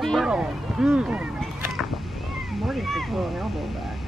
Ready? Mm. Morgan should throw an elbow back.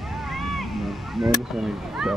No, no, this one go.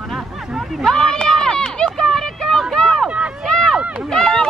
On up. Go, Aya! You got it, girl! Go! Now! Now! Now!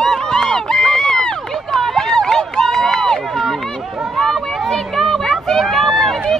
You got it! You got it! Go, Nancy! Go, Nancy! Go, baby!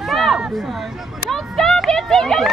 Go!